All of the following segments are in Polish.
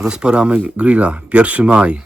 Rozparamy grilla. 1 maj.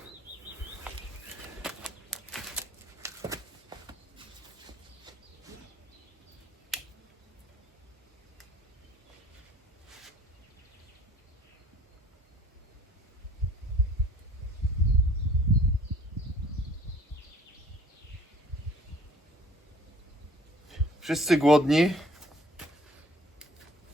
Wszyscy głodni.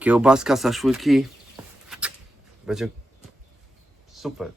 Kiełbaska, szaszłyki. Będzie super.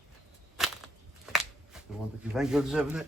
Tu Mam taki węgiel drzewny.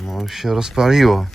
No się rozpaliło.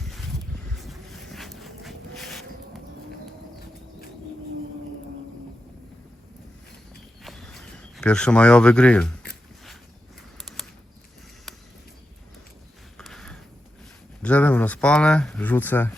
Pierwszomajowy grill. Drzewem rozpalę, rzucę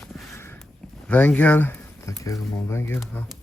węgiel. Takiego mam węgiel. O.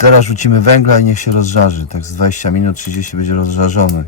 Teraz rzucimy węgla i niech się rozżarzy. Tak z 20 minut, 30 będzie rozżarzony.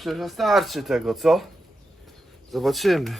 Myślę, że starczy tego, co? Zobaczymy.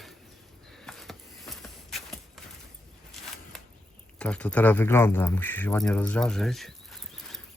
Tak to teraz wygląda. Musi się ładnie rozżarzyć.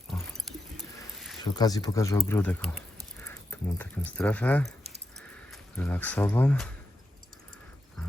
O. Przy okazji pokażę ogródek. O. Tu mam taką strefę relaksową. O.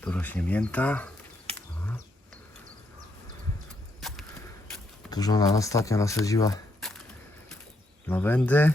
Tu rośnie mięta. O. Tu żona ostatnio nasadziła lawendy.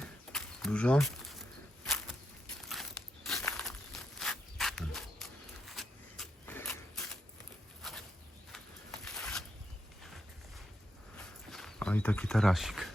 Dużo. A i taki tarasik.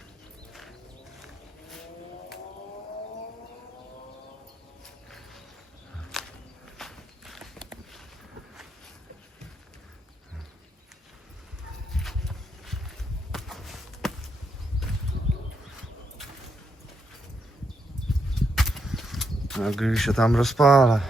A grill się tam rozpala.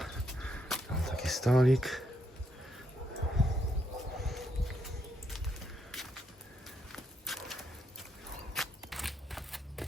Tam taki stolik.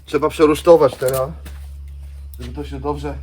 Trzeba przerusztować teraz, żeby to się dobrze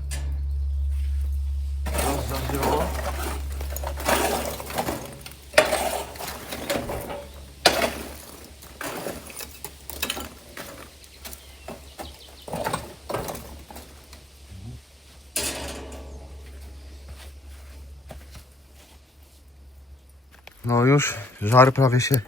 No już żar prawie się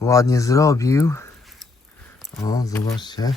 ładnie zrobił. O, zobaczcie.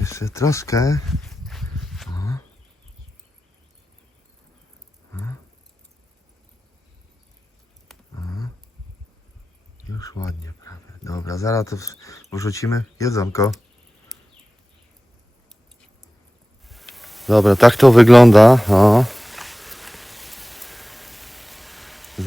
Jeszcze troszkę. O. O. O. Już ładnie prawie. Dobra, zaraz to wrzucimy jedzonko. Dobra, tak to wygląda. O.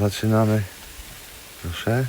Zaczynamy. Proszę.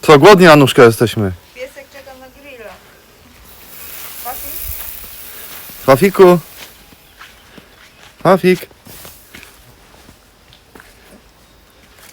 Co, głodni Anuszka jesteśmy. Piesek czeka na grilla. Papi? Fafiku. Fafik.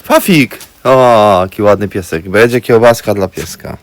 Fafik. O, jaki ładny piesek. Będzie kiełbaska dla pieska.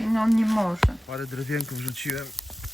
No nie może. Parę drewienków rzuciłem.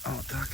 O, tak.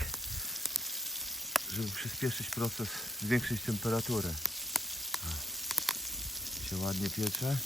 Żeby przyspieszyć proces, zwiększyć temperaturę. Się ładnie piecze.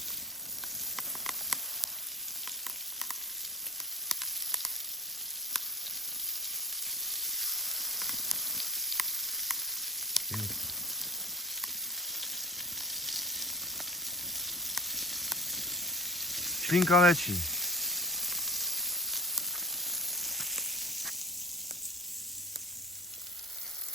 Ślinka leci.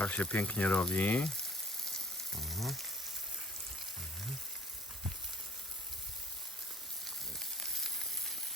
Tak się pięknie robi. Mhm. Mhm.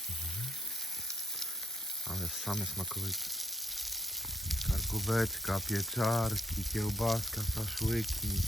Mhm. Ale same smakołyki. Karkóweczka, pieczarki, kiełbaska, szaszłyki.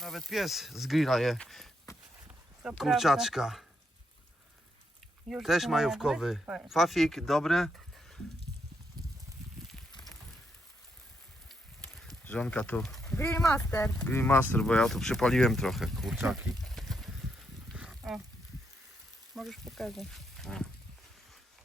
Nawet pies z grilla je. To Kurczaczka. prawda. Już Też majówkowy. Fafik, dobre. Żonka tu Grill Master. Master, bo ja tu przypaliłem trochę kurczaki. Możesz pokazać.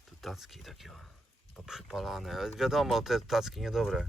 Tu tacki takie o, poprzypalane. Ale wiadomo, te tacki niedobre.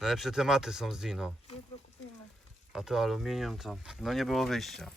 Najlepsze tematy są z Dino. Jutro kupimy. A to aluminium to no nie było wyjścia.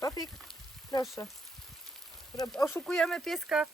Pafik, proszę. Rob- Oszukujemy pieska.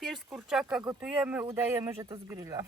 Pies z kurczaka gotujemy, udajemy, że to z grilla.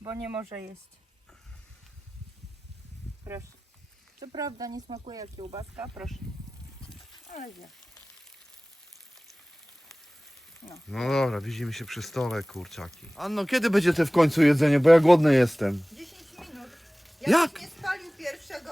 Bo nie może jeść. Proszę. Co prawda nie smakuje jak kiełbaska, proszę. Ale wie. No dobra, widzimy się przy stole kurczaki. Anno, kiedy będzie te w końcu jedzenie, bo ja głodny jestem. 10 minut. Jak? Jakbyś nie spalił pierwszego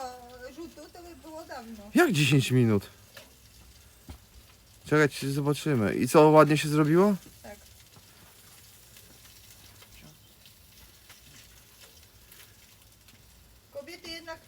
rzutu, to by było dawno. Jak 10 minut? Czekajcie, zobaczymy. I co, ładnie się zrobiło? Tak. Kobiety jednak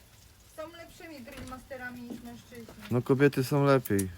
są lepszymi grillmasterami niż mężczyźni. No kobiety są lepiej.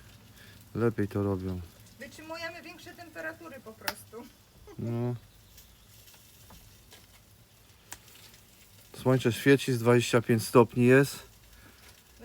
Lepiej to robią. Wytrzymujemy większe temperatury po prostu. No. Słońce świeci, z 25 stopni jest.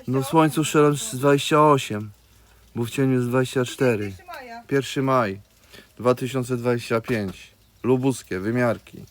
No słońcu szeron z 28, bo w cieniu jest 24. 1 maja. 1 maj 2025. Lubuskie, wymiarki.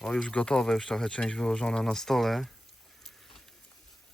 O, już gotowe, już trochę część wyłożona na stole.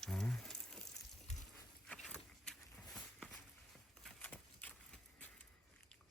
O.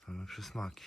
Same przysmaki.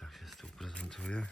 Tak się stół prezentuje.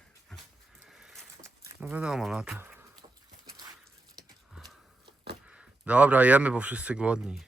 No wiadomo, lato. Dobra, jemy, bo wszyscy głodni.